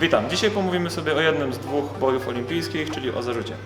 Witam. Dzisiaj pomówimy sobie o jednym z dwóch bojów olimpijskich, czyli o zarzucie.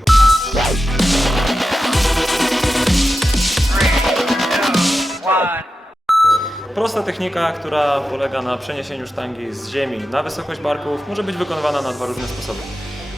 Prosta technika, która polega na przeniesieniu sztangi z ziemi na wysokość barków, może być wykonywana na dwa różne sposoby.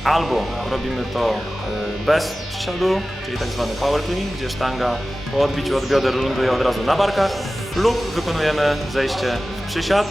Albo robimy to y, bez przysiadu, czyli tak zwany power clean, gdzie sztanga po odbiciu od bioder ląduje od razu na barkach, lub wykonujemy zejście w przysiad.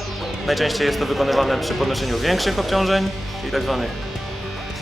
Najczęściej jest to wykonywane przy podnoszeniu większych obciążeń, czyli tak zwanych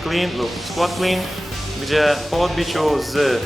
clean lub squat clean, gdzie po odbiciu z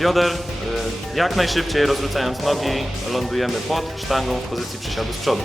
bioder y, jak najszybciej rozrzucając nogi lądujemy pod sztangą w pozycji przysiadu z przodu.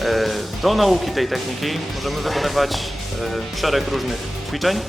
Y, Do nauki tej techniki możemy wykonywać y, szereg różnych ćwiczeń,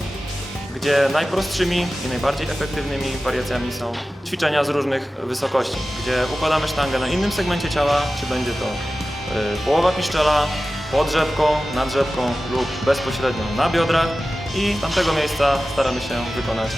gdzie najprostszymi i najbardziej efektywnymi wariacjami są ćwiczenia z różnych wysokości, gdzie układamy sztangę na innym segmencie ciała, czy będzie to y, połowa piszczela, pod rzepką, nad rzepką lub bezpośrednio na biodrach i z tamtego miejsca staramy się wykonać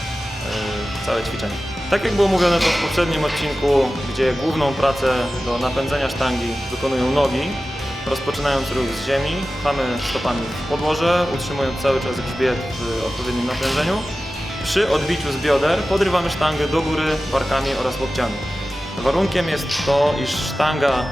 całe ćwiczenie. Tak jak było mówione to w poprzednim odcinku, gdzie główną pracę do napędzenia sztangi wykonują nogi, rozpoczynając ruch z ziemi, pchamy stopami w podłoże, utrzymując cały czas grzbiet w odpowiednim natężeniu. Przy odbiciu z bioder podrywamy sztangę do góry barkami oraz łokciami. Warunkiem jest to, iż sztanga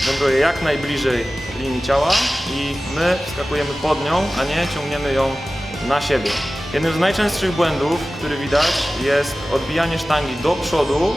y, wędruje jak najbliżej linii ciała i my wskakujemy pod nią, a nie ciągniemy ją na siebie. Jednym z najczęstszych błędów, który widać, jest odbijanie sztangi do przodu,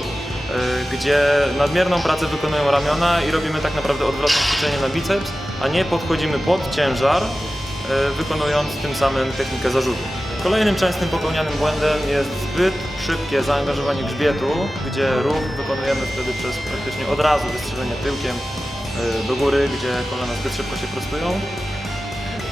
gdzie nadmierną pracę wykonują ramiona i robimy tak naprawdę odwrotne ćwiczenie na biceps, a nie podchodzimy pod ciężar, y, wykonując tym samym technikę zarzutu. Kolejnym częstym popełnianym błędem jest zbyt szybkie zaangażowanie grzbietu, gdzie ruch wykonujemy wtedy przez praktycznie od razu wystrzelenie tyłkiem y, do góry, gdzie kolana zbyt szybko się prostują.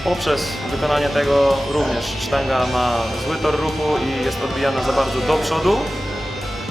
Poprzez wykonanie tego również sztanga ma zły tor ruchu i jest odbijana za bardzo do przodu.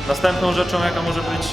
Następną rzeczą, jaka może być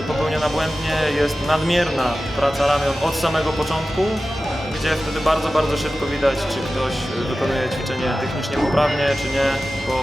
y, popełniona błędnie, jest nadmierna praca ramion od samego początku, gdzie wtedy bardzo, bardzo szybko widać, czy ktoś wykonuje ćwiczenie technicznie poprawnie, czy nie, bo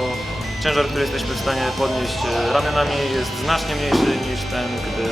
ciężar, który jesteśmy w stanie podnieść y, ramionami jest znacznie mniejszy niż ten, gdy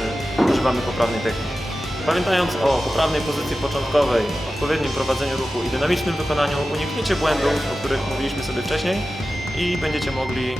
używamy poprawnej techniki. Pamiętając o poprawnej pozycji początkowej, odpowiednim prowadzeniu ruchu i dynamicznym wykonaniu, unikniecie błędów, o których mówiliśmy sobie wcześniej i będziecie mogli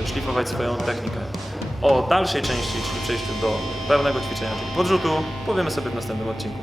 y, szlifować swoją technikę. O dalszej części, czyli przejściu do pełnego ćwiczenia, czyli podrzutu, powiemy sobie w następnym odcinku.